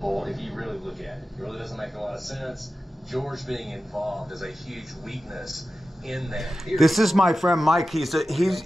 Well, if you really look at it, it really doesn't make a lot of sense. George being involved is a huge weakness in that. Period. This is my friend Mike. He's a, he's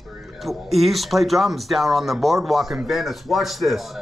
he used to play drums down on the boardwalk in Venice. Watch this.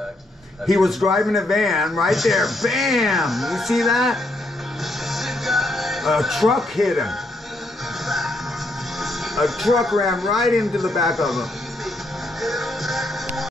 He was driving a van right there. Bam! You see that? A truck hit him. A truck ran right into the back of him.